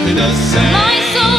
happiness.